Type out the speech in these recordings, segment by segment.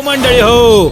हो मंडळी हो.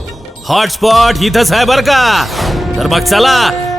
हॉटस्पॉट इथंच आहे बर का? तर मग चला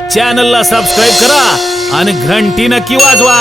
चॅनलला सबस्क्राईब करा आणि घंटी नक्की वाजवा.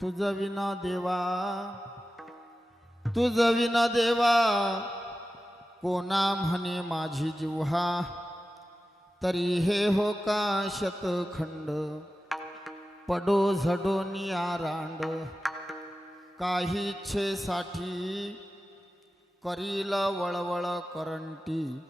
तुझ विना देवा तुझ विना देवा कोणा म्हणे माझी जिव्हा? तरी हे हो का शतखंड पडो झडोनी रांड? काही इच्छेसाठी करील वळवळ करंटी.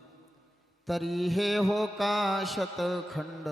तरी हे हो का शतखंड?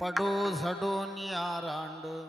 पडो झडोनी रांड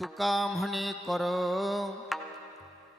तुका म्हणे कर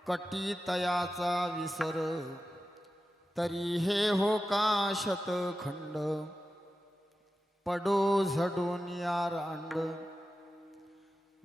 कटी तयाचा विसर. तरी हे हो का शतखंड? पडो झडोनिया रांड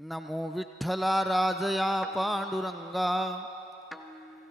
नमो विठ्ठला राजया पांडुरंगा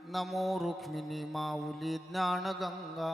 नमो रुक्मिणी माऊली ज्ञानगंगा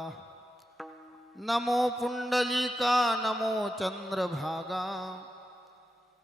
नमो पुंडलिका नमो चंद्रभागा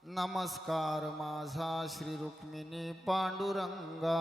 नमस्कार माझा श्री रुक्मिणी पांडुरंगा.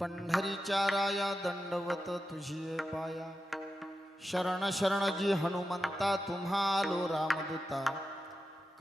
पंढरीच्या राया दंडवत तुझी पाया शरण शरण जी हनुमंता तुम्हालो रामदूता.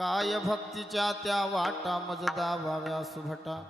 काय भक्तीच्या त्या वाटा मजदा व्हाव्या सुभटा.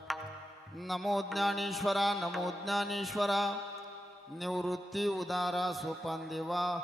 नमो ज्ञानेश्वरा नमो ज्ञानेश्वरा. निवृत्ती उदारा सोपान देवा.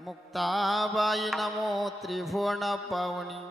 मुक्ताबाई नमो त्रिभुवन पावणी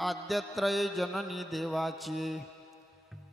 आद्यत्रय जननी देवाची.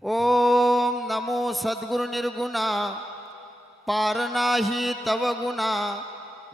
ओम नमो सद्गुरु निर्गुणा. पार नाही तव गुणा.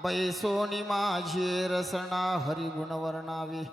बैसोनी माझी रसना हरिगुण वर्णावी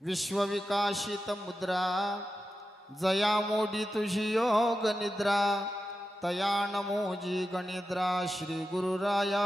विश्वविकाशित मुद्रा जया मोडी तुझी योग निद्रा तया नमोजी गणिद्रा श्री गुरुराया।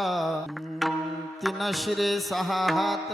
तीन शिरे सहा हात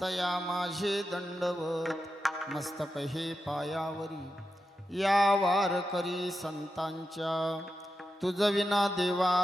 तया माझे दंडवत मस्तक हे पायावरी। या वार करी संतांच्या तुझ विना देवा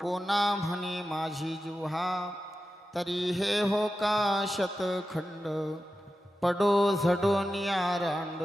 कोणा म्हणे माझी जुहा तरी हे हो का शतखंड? पडो झडोनिया रांड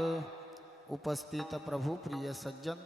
उपस्थित प्रभू प्रिय सज्जन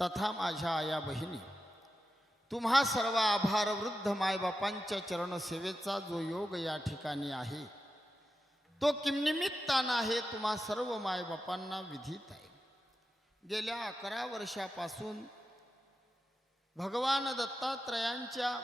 तथा माझ्या आया बहिणी तुम्हा सर्व आभार वृद्ध मायबापांच्या चरणसेवेचा जो योग या ठिकाणी आहे तो किमनिमित्तानं आहे तुम्हा सर्व मायबापांना विधित आहे. गेल्या अकरा वर्षापासून भगवान दत्तात्रयांच्या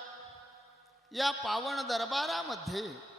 या पावन दरबारामध्ये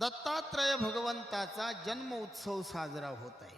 दत्तात्रय भगवंताचा जन्म उत्सव साजरा होत आहे.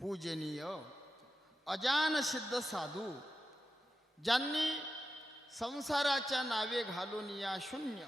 पूजनीय अजान सिद्ध साधू ज्यांनी संसाराच्या नावे घालून या शून्य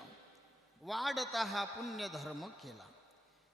वाढता हा पुण्यधर्म केला.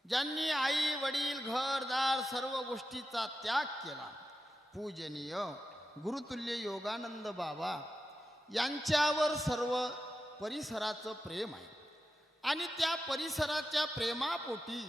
ज्यांनी आई वडील घरदार सर्व गोष्टीचा त्याग केला. पूजनीय गुरुतुल्य योगानंद बाबा यांच्यावर सर्व परिसराचं प्रेम आहे. आणि त्या परिसराच्या प्रेमापोटी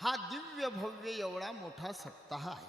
हा दिव्य भव्य एवढा मोठा सप्ताह आहे.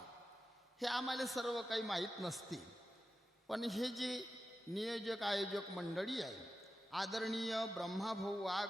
हे आम्हाला सर्व काही माहीत नसते पण हे जे नियोजक आयोजक मंडळी आहे आदरणीय ब्रह्माभाऊ वाघ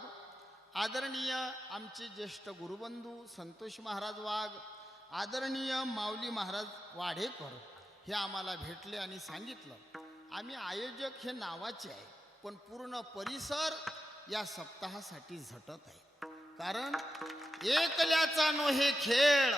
आदरणीय आमचे ज्येष्ठ गुरुबंधू संतोष महाराज वाघ आदरणीय माऊली महाराज वाढेकर हे आम्हाला भेटले आणि सांगितलं आम्ही आयोजक हे नावाचे आहे पण पूर्ण परिसर या सप्ताहासाठी झटत आहे. कारण एकल्याचा नोहे खेळ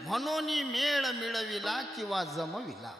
म्हणून मेळ मिळविला किंवा जमविला.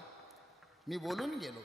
मी बोलून गेलो.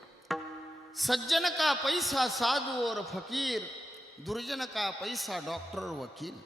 सज्जन का पैसा साधू और फकीर दुर्जन का पैसा डॉक्टर वकील.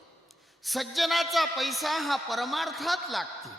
सज्जनाचा पैसा हा परमार्थात लागते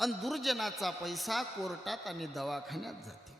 आणि दुर्जनाचा पैसा कोर्टात आणि दवाखान्यात जाते.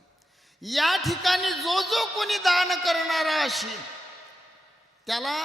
या ठिकाणी जो जो कोणी दान करणारा असेल त्याला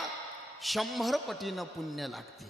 शंभर पटीनं पुण्य लागते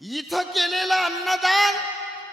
इथं केलेलं अन्नदान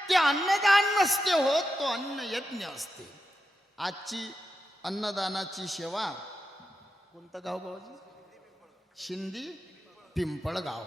ते अन्नदान नसते होत तो अन्न यज्ञ असते. आजची अन्नदानाची सेवा कोणतं गाव बाबाजी शिंदी पिंपळगाव.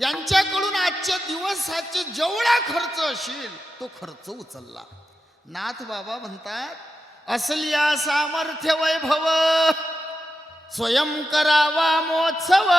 यांच्याकडून आजच्या दिवसाचे जेवढा खर्च असेल तो खर्च उचलला. नाथ बाबा म्हणतात असलिया सामर्थ्य वैभव. स्वयं करावा मोत्सव.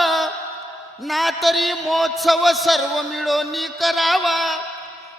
ना तरी मोत्सव सर्व मिळवणी करावा.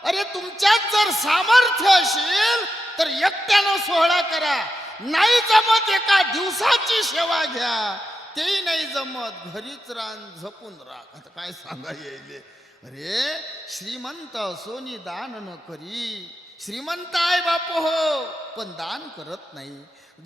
अरे तुमच्यात जर सामर्थ्य असेल तर एकट्यानं सोहळा करा. नाही जमत एका दिवसाची सेवा घ्या. तेही नाही जमत घरीच रान झपून राख. आता काय सांगा येईल अरे श्रीमंत सोनी दान न करी. श्रीमंत आहे बाप हो पण दान करत नाही.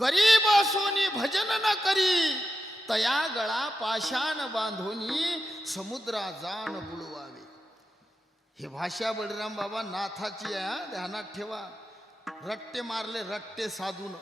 गरीब असोनी भजन न करी तया गळा पाषाण बांधोनी समुद्रा जाण बुडवावे. हे भाषा बळीराम बाबा नाथाची आहे ध्यानात ठेवा. रट्टे मारले रट्टे साधून.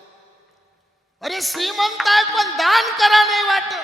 अरे श्रीमंत आहे पण दान करा नाही वाटत.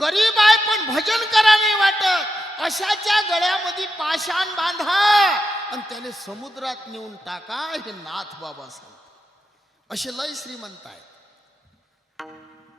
गरीब आहे पण भजन करा नाही वाटत. अशाच्या गळ्यामध्ये पाषाण बांधा. आणि त्याने समुद्रात नेऊन टाका हे नाथ बाबा सांगतात. असे लय श्रीमंत आहेत.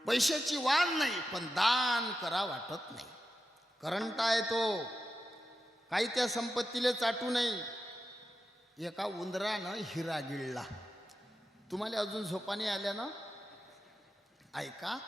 पैशाची वाण नाही पण दान करा वाटत नाही. करंट आहे तो. काही त्या संपत्तीला चाटू नाही एका उंदरानं हिरा गिळला. तुम्हाला अजून झोपाने आल्या ना? ऐका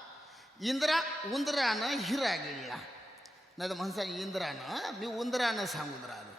इंद्रा उंदरानं हिरा गिळला. नाही तर म्हणसा इंद्रानं मी उंदरानं सांगून राहिलो.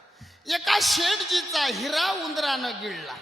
एका शेठजीचा हिरा उंदरानं गिळला.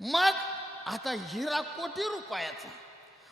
मग आता हिरा कोटी रुपयाचा.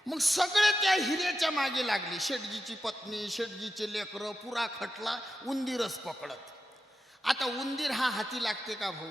मग सगळे त्या हिऱ्याच्या मागे लागले. शेठजीची पत्नी शेठजीचे लेकरं पुरा खटला उंदीरच पकडत. आता उंदीर हा हाती लागते का भाऊ?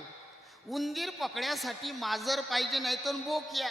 उंदीर पकड्यासाठी माजर पाहिजे नाही तर बोक्या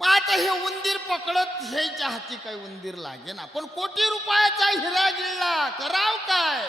मग आता हे उंदीर पकडत ह्याच्या हाती काही उंदीर लागे ना पण कोटी रुपयाचा हिरा गिळला. कराव काय?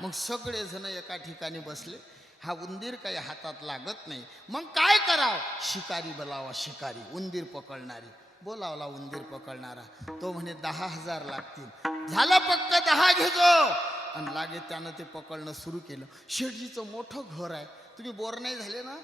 मग सगळे जण एका ठिकाणी बसले. हा उंदीर काही हातात लागत नाही. मग काय करावं? शिकारी बोलावा शिकारी. उंदीर पकडणारी. बोलावला उंदीर पकडणारा. तो म्हणे दहा हजार लागतील. झालं पक्क दहा घेजो. आणि लागे त्यानं ते पकडणं सुरू केलं. शेठजीचं मोठं घर आहे. तुम्ही बोर नाही झाले ना?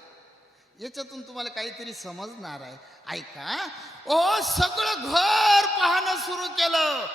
याच्यातून तुम्हाला काहीतरी समजणार आहे. ऐका ओ सगळं घर पाहणं सुरू केलं.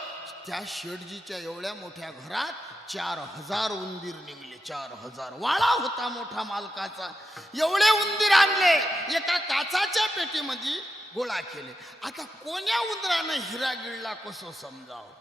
त्या शेठजीच्या एवढ्या मोठ्या घरात चार हजार उंदीर निघले चार हजार. वाळा होता मोठा मालकाचा. एवढे उंदीर आणले एका काचाच्या पेटीमध्ये गोळा केले. आता कोण्या उंदरानं हिरा गिळला कसं समजावं?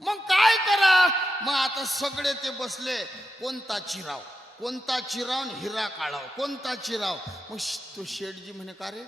मग काय करा? मग आता सगळे ते बसले. कोणता चिराव? कोणता चिराव हिरा काढाव? कोणता चिराव? मग तो शेठजी म्हणे का रे?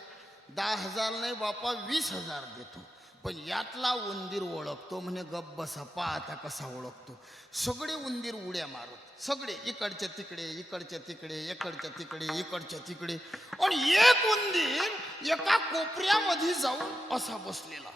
दहा हजार नाही बापा वीस हजार देतो. पण यातला उंदीर ओळखतो म्हणे गप्प बसा पा आता कसा ओळखतो? सगळे उंदीर उड्या मारत सगळे इकडच्या तिकडे इकडच्या तिकडे इकडच्या तिकडे इकडच्या तिकडे. आणि एक उंदीर एका कोपऱ्यामध्ये जाऊन असा बसलेला.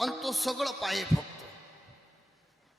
आणि तो सगळं पाहे फक्त.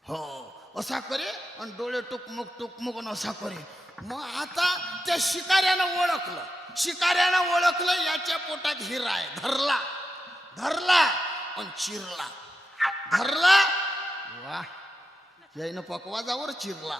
हो असा करे आणि डोळे टुकमुक टुकमुक आणि असा करे. मग आता त्या शिकाऱ्यानं ओळखलं. शिकाऱ्यानं ओळखलं याच्या पोटात हिरा आहे. धरला. धरला. आणि चिरला धरला वा याईनं पकवाजावर चिरला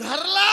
धरला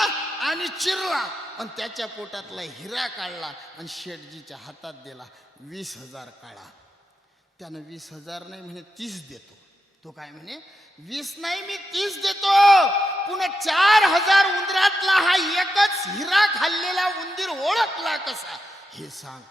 आणि चिरला आणि त्याच्या पोटातला हिरा काढला आणि शेटजीच्या हातात दिला वीस हजार काढा त्यानं वीस हजार नाही म्हणे तीस देतो. तो काय म्हणे वीस नाही मी तीस देतो. पुन्हा चार हजार उंदरातला हा एकच हिरा खाल्लेला उंदीर ओळखला कसा? हे सांग.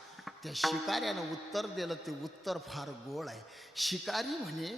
त्या शिकाऱ्यानं उत्तर दिलं ते उत्तर फार गोड आहे. शिकारी म्हणे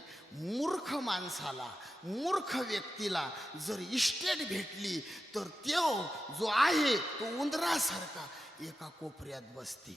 मूर्ख माणसाला मूर्ख व्यक्तीला जर इस्टेट भेटली तर तो जो आहे तो उंदरासारखा एका कोपऱ्यात बसते.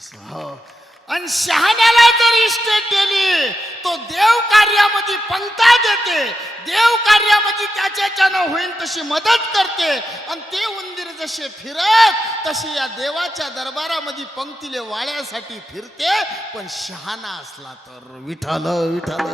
आणि हो. शहाण्याला जर इस्टेट दिली तो देव कार्यामध्ये पंक्ता देते. देव कार्यामध्ये त्याच्याच्यानं होईल तशी मदत करते. आणि ते उंदीर जसे फिरत तसे या देवाच्या दरबारामध्ये पंक्तीले वाळ्यासाठी फिरते पण शहाणा असला तर विठाल विठाल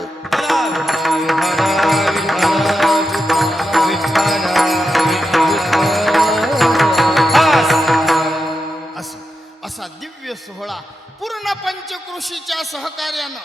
असा दिव्य सोहळा पूर्ण पंचकृषीच्या सहकार्यानं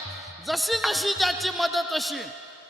जशी जशी ज्याची मदत अशी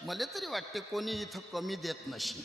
मला तरी वाटते कोणी इथं कमी देत नशी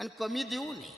आणि कमी देऊ नये.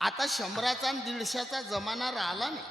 आता शंभराचा आणि दीडशेचा जमाना राहिला नाही.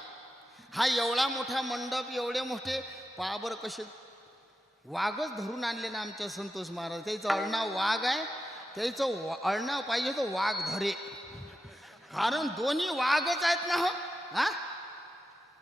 हा एवढा मोठा मंडप एवढे मोठे पाबर कसे वाघच धरून आणले ना आमच्या संतोष महाराज. त्याचं अळणाव वाघ आहे त्याचं वा- अळणाव पाहिजे तो वाघ धरे. कारण दोन्ही वाघच आहेत ना हो हा?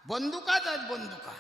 बंदुकाच आहेत बंदुका.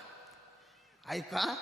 ऐका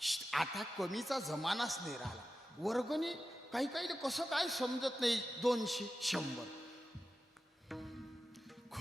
श- आता कमीचा जमानाच नाही राहिला. वर्गणी काही काही कसं काय समजत नाही दोनशे शंभर.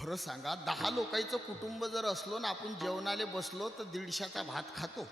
खरं सांगा दहा लोकांचं कुटुंब जर असलो ना आपण जेवणाले बसलो तर दीडशाचा भात खातो.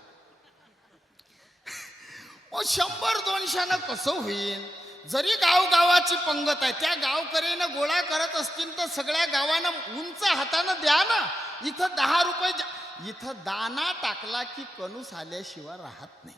मग शंभर दोनशानं कसं होईल जरी गावगावाची पंगत आहे त्या गावकऱ्यानं गोळा करत असतील तर सगळ्या गावानं उंच हातानं द्या ना. इथं दहा रुपये जा- इथं दाना टाकला की कणूस आल्याशिवाय राहत नाही.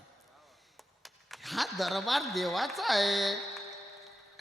हा दरबार देवाचा आहे.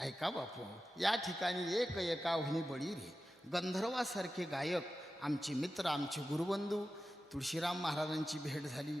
ऐका बापू या ठिकाणी एक एका हुनी बळी रे. गंधर्वासारखे गायक आमचे मित्र आमचे गुरुबंधू तुळशीराम महाराजांची भेट झाली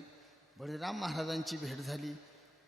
बळीराम महाराजांची भेट झाली.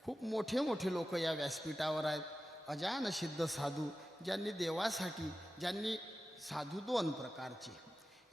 खूप मोठे मोठे लोक या व्यासपीठावर आहेत. अजान सिद्ध साधू ज्यांनी देवासाठी ज्यांनी साधू दोन प्रकारचे.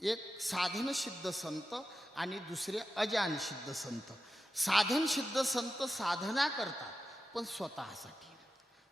एक साधन सिद्ध संत आणि दुसरे अजान सिद्ध संत. साधन सिद्ध संत साधना करतात पण स्वतःसाठी.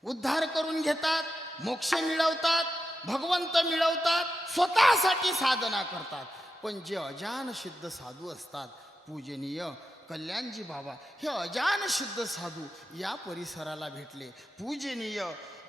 उद्धार करून घेतात मोक्ष मिळवतात भगवंत मिळवतात स्वतःसाठी साधना करतात. पण जे अजान सिद्ध साधू असतात पूजनीय कल्याणजी बाबा हे अजान सिद्ध साधू या परिसराला भेटले. पूजनीय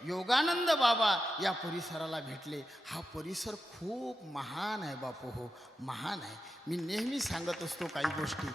योगानंद बाबा या परिसराला भेटले. हा परिसर खूप महान आहे बापू हो महान आहे. मी नेहमी सांगत असतो काही गोष्टी.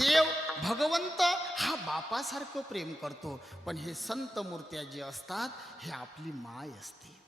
देव भगवंत हा बापासारखं प्रेम करतो पण हे संत मूर्त्या जे असतात हे आपली माय असते.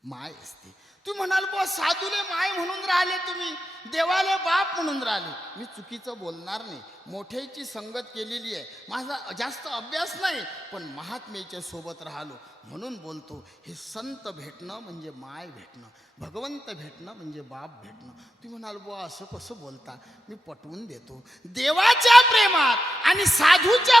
माय असते. तू म्हणाल बुवा साधूले माय म्हणून राहिले तुम्ही. देवाले बाप म्हणून राहिले. मी चुकीचं बोलणार नाही. मोठ्याची संगत केलेली आहे. माझा जास्त अभ्यास नाही पण महात्म्याच्या सोबत राहिलो. म्हणून बोलतो हे संत भेटणं म्हणजे माय भेटणं. भगवंत भेटणं म्हणजे बाप भेटणं. तुम्ही म्हणाल बुवा असं कसं बोलता? मी पटवून देतो. देवाच्या प्रेमात आणि साधूच्या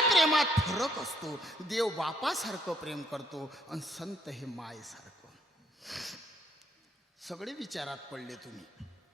प्रेमात फरक असतो. देव बापासारखं प्रेम करतो आणि संत हे मायसारखं. सगळे विचारात पडले तुम्ही.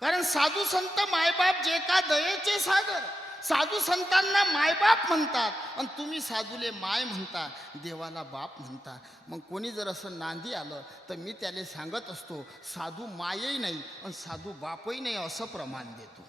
कारण साधू संत मायबाप जे का दयेचे सागर साधू संतांना मायबाप म्हणतात. आणि तुम्ही साधूले माय म्हणता देवाला बाप म्हणता. मग कोणी जर असं नांदी आलं तर मी त्याला सांगत असतो साधू मायही नाही आणि साधू बापही नाही असं प्रमाण देतो.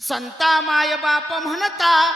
संता माय बाप म्हणता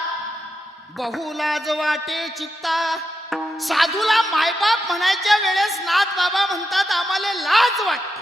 बहुलाज वाटे चित्ता. साधूला मायबाप म्हणायच्या वेळेस नाथ बाबा म्हणतात आम्हाला लाज वाटते.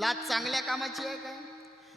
लाज चांगल्या कामाची आहे काय?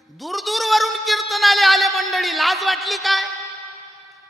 दूर दूरवरून कीर्तनाले आले मंडळी लाज वाटली काय?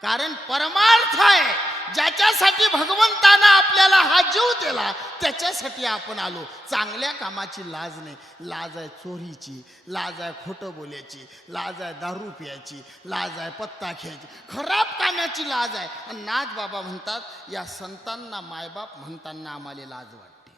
कारण परमार्थ आहे. ज्याच्यासाठी भगवंतानं आपल्याला हा जीव दिला त्याच्यासाठी आपण आलो. चांगल्या कामाची लाज नाही. लाज आहे चोरीची लाज आहे खोटं बोलायची लाज आहे दारू प्यायची लाज आहे पत्ता घ्यायची. खराब कामाची लाज आहे. आणि नाथ बाबा म्हणतात या संतांना मायबाप म्हणताना आम्हाला लाज वाटते.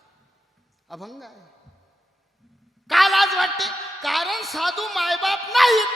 अभंग आहे. का लाज वाटते? कारण साधू मायबाप नाहीत.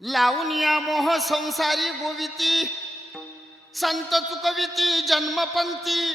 लावून या मोह संसारी गोविती. संत चुकविती जन्मपंक्ती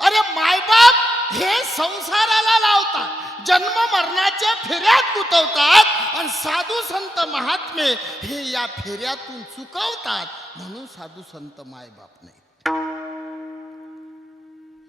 अरे मायबाप हे संसाराला लावतात. जन्म मरणाच्या फेऱ्यात गुतवतात आणि साधू संत महात्मे हे या फेऱ्यातून चुकवतात. म्हणून साधू संत मायबाप नाही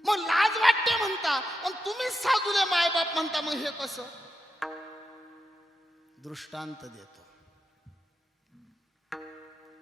मग लाज वाटते म्हणता. आणि तुम्हीच साधूले मायबाप म्हणता. मग हे कसं? दृष्टांत देतो.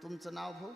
तुमचं नाव भाऊ?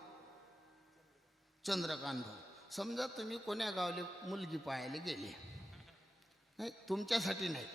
चंद्रकांत भाऊ. समजा तुम्ही कोण्या गावले मुलगी पाहायला गेले. नाही तुमच्यासाठी नाही.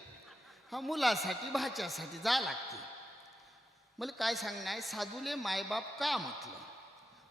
हा मुलासाठी भाच्यासाठी जा लागते. मला काय सांगणं आहे साधूले मायबाप का म्हटलं?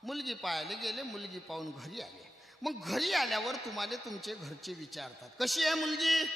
मुलगी पाहायला गेले मुलगी पाहून घरी आले. मग घरी आल्यावर तुम्हाला तुमचे घरचे विचारतात कशी आहे मुलगी?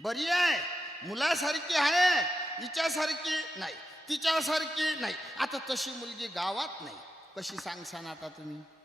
बरी आहे. मुलासारखी आहे. हिच्यासारखी नाही. तिच्यासारखी नाही. आता तशी मुलगी गावात नाही. कशी सांगसान आता तुम्ही?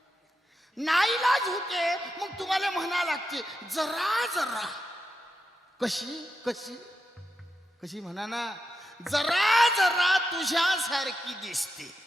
नाईलाज होते मग तुम्हाला म्हणा लागते जरा जरा. कशी कशी? कशी म्हणा ना? जरा जरा तुझ्यासारखी दिसते.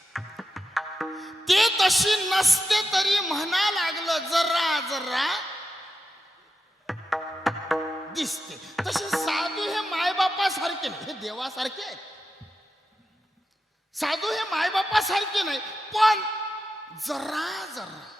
ते तशी नसते तरी म्हणा लागलं जरा जरा. दिसते. तसे साधू हे मायबापासारखे नाही हे देवासारखे आहेत. साधू हे मायबापासारखे नाही पण जरा जरा.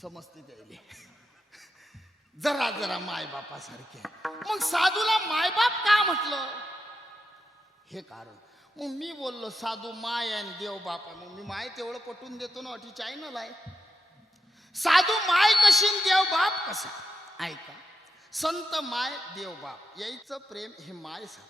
समजते त्याले. जरा जरा मायबापासारखे मग साधूला मायबाप का म्हटलं? हे कारण. मग मी बोललो साधू माय आणि देव बापा मग मी माय तेवढं पटून देतो ना अटी चॅनल आहे साधू माय कशी देव बाप कसा? ऐका. संत माय देव बाप. यायचं प्रेम हे माय सांग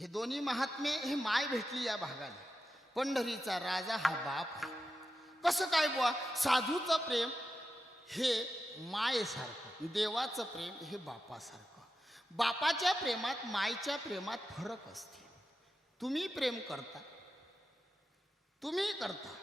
हे दोन्ही महात्मे हे माय भेटली या भागाला. पंढरीचा राजा हा बाप आहे. कसं काय बुवा? साधूचं प्रेम हे मायेसारखं देवाचं प्रेम हे बापासारखं. बापाच्या प्रेमात मायच्या प्रेमात फरक असते. तुम्ही प्रेम करता तुम्ही करता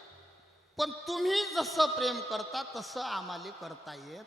पण तुम्ही जसं प्रेम करता तसं आम्हाला करता येत.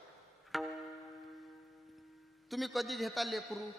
तुम्ही कधी घेता लेकरू?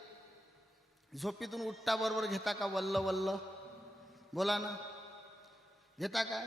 झोपीतून उठता बरोबर घेता का? वल्ल वल्ल. बोला ना. घेता का?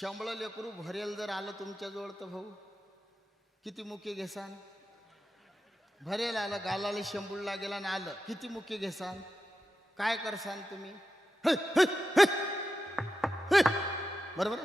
शंबळ लेकरू भरेल जर आलं तुमच्याजवळ तर भाऊ. किती मुके घेसान? भरेल आलं गालाला शेंबुळला गेला आणि आलं. किती मुके घेसान? काय करसान तुम्ही? बरोबर?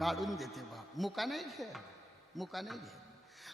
काढून देते बाप मुका नाही घे मुका नाही घे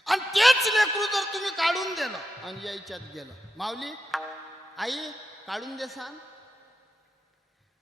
आणि तेच लेकरू जर तुम्ही काढून दिलं आणि यायच्यात गेलं. माऊली आई काढून देसान?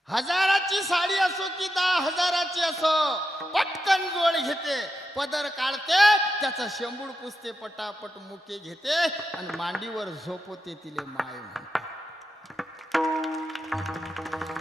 हजाराची साडी असो की दहा हजाराची असो पटकन जोड घेते पदर काढते त्याचा शेंबूड पुसते पटापट मुके घेते आणि मांडीवर झोपवते तिले माय म्हणते.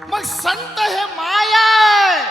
मग संत हे माय आहे.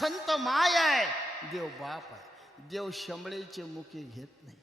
संत माय आहे. देव बाप आहे. देव शंभळेचे मुके घेत नाही.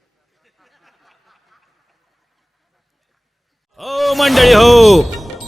हो मंडळी हो.